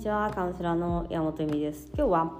にちはカウンセラーの山本由美です。今日は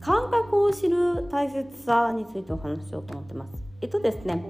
感覚を知る大切さについてお話ししようと思ってます。えっとですね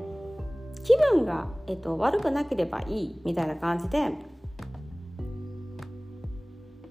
気分が、えっと、悪くなければいいみたいな感じでや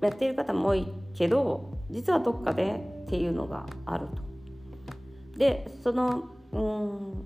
っている方も多いけど実はどっかでっていうのがあると。でそのうん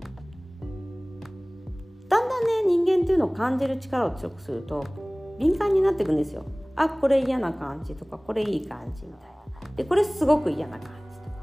だんだんね人間っていうのを感じる力を強くすると敏感になっていくんですよ。あこれ嫌な感じとかこれいい感じみたいな。でこれすごく嫌な感じとか。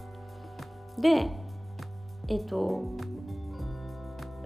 でえっと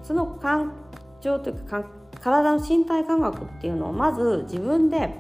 その感情というか体の身体感覚っていうのをまず自分で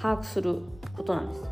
把握することなんです。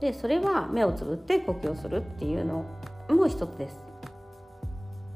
でそれは目をつぶって呼吸をするっていうのも一つです。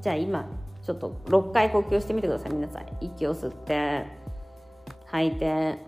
じゃあ今ちょっと6回呼吸してみてください。皆さん息を吸って。吐いて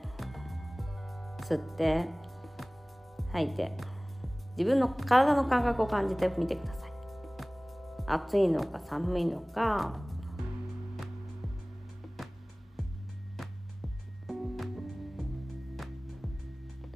吸って吐いて。自分の体の感覚を感じてみてください。暑いのか寒いのか。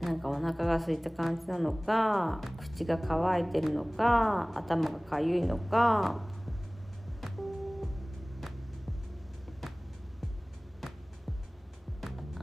なんかお腹が空いた感じなのか口が乾いてるのか頭がかゆいのか。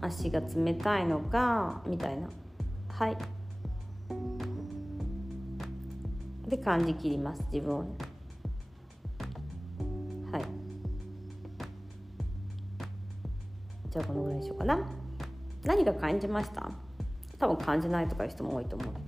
足が冷たいのかみたいな。はい。で感じきります自分をね。はい。じゃあこのぐらいにしようかな。何が感じました？多分感じないとかいう人も多いと思うけ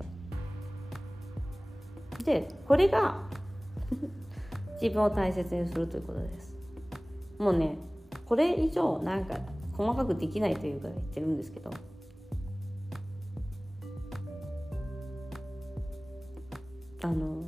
ど。でこれが 自分を大切にするということです。もうねこれ以上なんか細かくできないというか言ってるんですけど。あの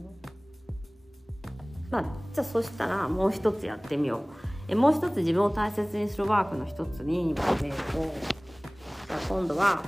まあじゃあそしたらもう一つやってみよう。えもう一つ自分を大切にするワークの一つに、こうじゃあ今度は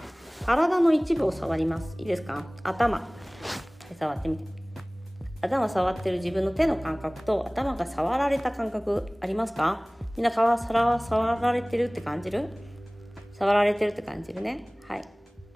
体の一部を触ります。いいですか？頭。触ってみて。頭触ってる自分の手の感覚と頭が触られた感覚ありますか？みんな顔触られてるって感じる？触られてるって感じるね。はい。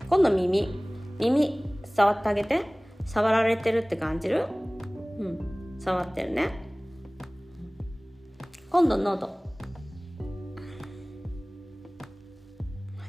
今度耳。耳触ってあげて。触られてるって感じる？うん。触ってるね。今度喉。は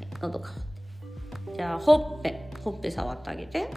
い。喉変わって。じゃあほっぺ。ほっぺ触ってあげて。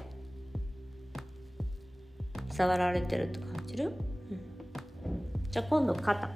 触られてるって感じる、うん、じゃあ今度肩。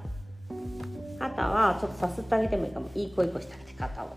肩はちょっとさすってあげてもいいかも。いい子いい子してあげて肩を。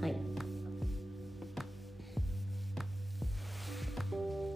はい。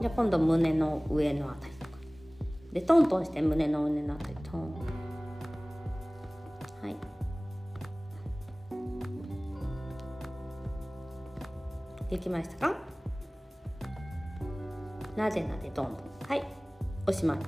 じゃあ今度胸の上のあたりとか。でトントンして胸の上のあたりトンはい。できましたか？なでなでどんどんはい。おしまい。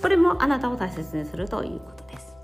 これもあなたを大切にするということです。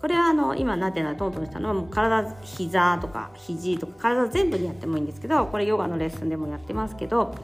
これはあの今なでなでトントンしたのはもう体膝とか肘とか体全部にやってもいいんですけどこれヨガのレッスンでもやってますけど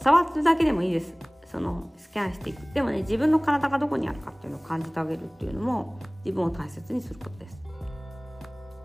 触るだけでもいいです。そのスキャンしていく。でもね自分の体がどこにあるかっていうのを感じてあげるっていうのも自分を大切にすることです。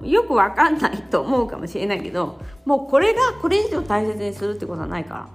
よくわかんないと思うかもしれないけどもうこれがこれ以上大切にするってことはないから。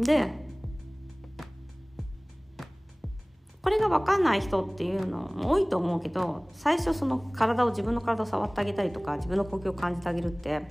でこれが分かんない人っていうのも多いと思うけど最初その体を自分の体を触ってあげたりとか自分の呼吸を感じてあげるって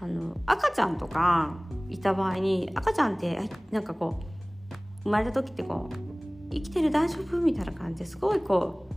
あの赤ちゃんとかいた場合に赤ちゃんってなんかこう生まれた時ってこう生きてる大丈夫みたいな感じですごいこ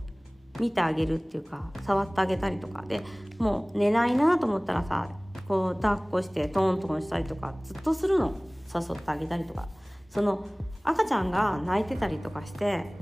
う見てあげるっていうか触ってあげたりとか。でもう寝ないなと思ったらさこう抱っこしてトントンしたりとかずっとするの。誘ってあげたりとか。その赤ちゃんが泣いてたりとかして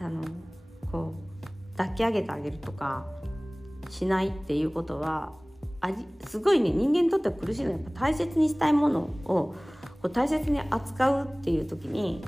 あのこう抱き上げてあげるとかしないっていうことはあすごいね人間にとっては苦しいのはやっぱ大切にしたいものをこう大切に扱うっていう時に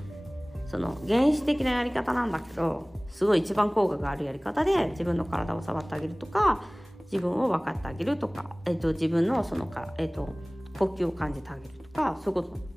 その原始的なやり方なんだけどすごい一番効果があるやり方で自分の体を触ってあげるとか自分を分かってあげるとか、えーと、自分のそのか、えーと、呼吸を感じてあげるとかそういうこと。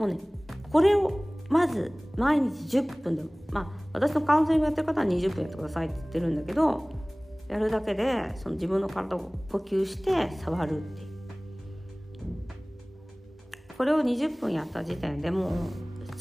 もうねこれをまず毎日10分でまあ私のカウンセリングやってる方は20分やってくださいって言ってるんだけどやるだけでその自分の体を呼吸して触るっていう。これを20分やった時点でもう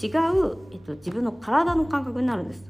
違う、えっと、自分の体の感覚になるんです。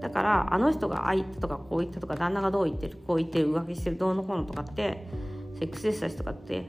だからあの人がああ言ったとかこう言ったとか旦那がどう言ってるこう言ってる浮気してるどうのこうのとかってセックスエスタシとかって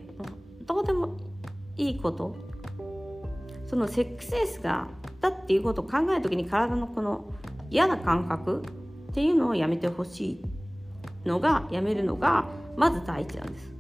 どうでもいいことそのセックスエスがだっていうことを考える時に体のこの嫌な感覚っていうのをやめてほしいのがやめるのがまず第一なんです。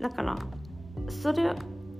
だからそれ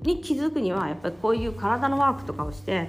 に気づくにはやっぱりこういう体のワークとかをして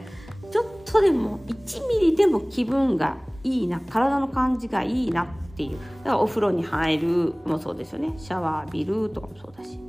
ちょっとでも1ミリでも気分がいいな体の感じがいいなっていう。だからお風呂に入るもそうですよね。シャワー浴びるとかもそうだし。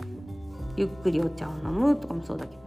ゆっくりお茶を飲むとかもそうだけど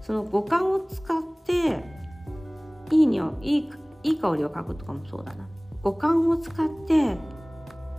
その五感を使っていい匂いいいい香りを嗅ぐとかもそうだな。五感を使って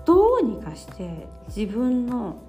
どうにかして自分の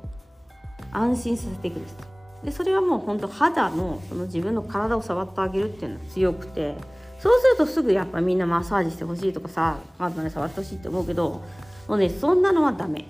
安心させていくんです。でそれはもう本当肌のその自分の体を触ってあげるっていうのは強くてそうするとすぐやっぱみんなマッサージしてほしいとかさパートナーに触ってほしいって思うけどもうねそんなのはダメ。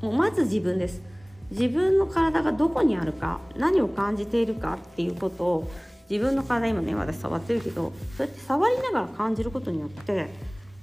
もうまず自分です。自分の体がどこにあるか何を感じているかっていうことを自分の体今ね私触ってるけどそうやって触りながら感じることによって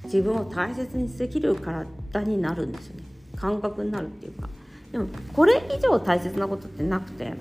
自分を大切にできる体になるんですよね。感覚になるっていうか。でもこれ以上大切なことってなくて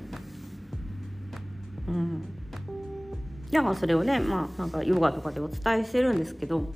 うん。だからそれをねまあなんかヨガとかでお伝えしてるんですけど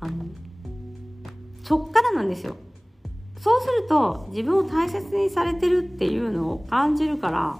あのそっからなんですよ。そうすると自分を大切にされてるっていうのを感じるから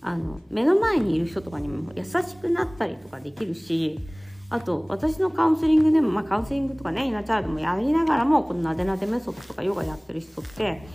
あの目の前にいる人とかにも優しくなったりとかできるしあと私のカウンセリングでも、まあ、カウンセリングとかねイナチャールドもやりながらもこのなでなでメソッドとかヨガやってる人って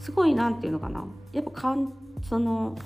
すごい何て言うのかな。やっぱかんその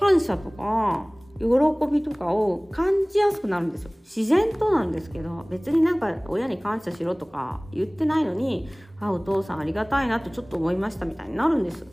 感謝とか喜びとかを感じやすくなるんですよ。自然となんですけど別になんか親に感謝しろとか言ってないのにあお父さんありがたいなとちょっと思いましたみたいになるんです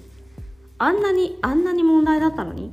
あんなにあんなに問題だったのに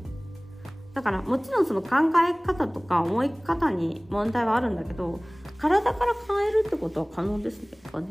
だからもちろんその考え方とか思い方に問題はあるんだけど体から変えるってことは可能ですねやっぱね。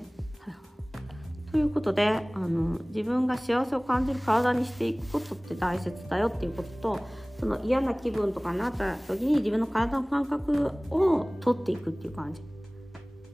ということであの自分が幸せを感じる体にしていくことって大切だよっていうこととその嫌な気分とかになった時に自分の体の感覚を取っていくっていう感じ。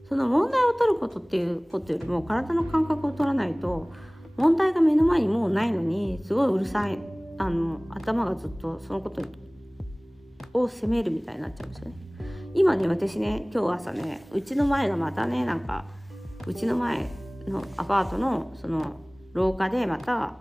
その問題を取ることっていうことよりも体の感覚を取らないと問題が目の前にもうないのにすごいうるさいあの頭がずっとそのことを責めるみたいになっちゃうんですよね。今ね私ね今日朝ねうちの前がまたねなんかうちの前のアパートのその廊下でまた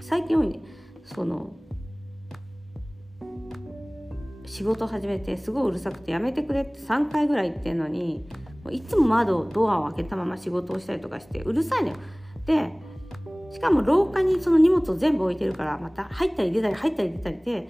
最近多いね。その仕事始めてすごいうるさくてやめてくれって3回ぐらい言ってんのにいつも窓ドアを開けたまま仕事をしたりとかしてうるさいのよ。でしかも廊下にその荷物を全部置いてるからまた入ったり出たり入ったり出たりで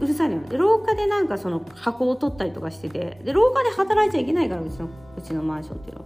うるさいのよ。で廊下でなんかその箱を取ったりとかしててで廊下で働いちゃいけないからうちのうちのマンションっていうの。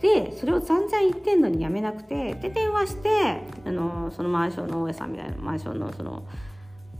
でそれを散々言ってんのにやめなくてで電話してあのそのマンションの大家さんみたいなマンションのその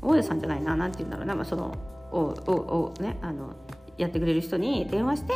大家さんじゃないな何て言うんだろう。な、まあ、そのおおおねあのやってくれる人に電話して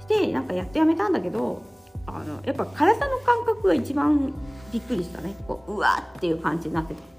してなんかやってやめたんだけどあのやっぱ体の感覚が一番びっくりしたね。こううわっていう感じになってて。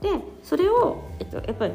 でそれを、えっと、やっぱり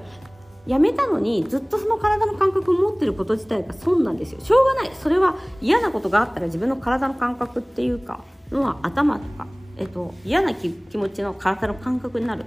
やめたのにずっとその体の感覚を持ってること自体が損なんですよ。しょうがない。それは嫌なことがあったら自分の体の感覚っていうかのは頭とか、えっと、嫌な気持ちの体の感覚になる。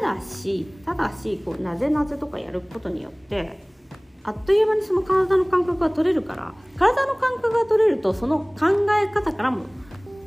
ただしただしこうなぜなぜとかやることによってあっという間にその体の感覚が取れるから体の感覚が取れるとその考え方からも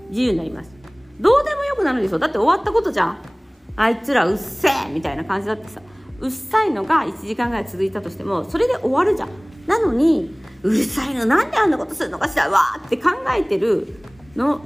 自由になります。どうでもよくなるんですよだって終わったことじゃん。あいつらうっせえみたいな感じだってさ。うっさいのが1時間ぐらい続いたとしてもそれで終わるじゃん。なのにうるさいのなんであんなことするのかしらわーって考えてるの考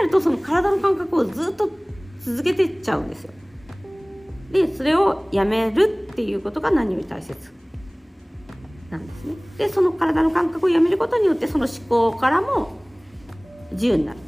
えるとその体の感覚をずっと続けてっちゃうんですよ。でそれをやめるっていうことが何より大切なんですね。でその体の感覚をやめることによってその思考からも自由になる、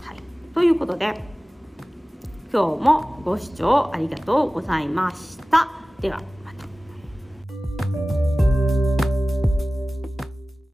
はい、ということで今日もご視聴ありがとうございました。では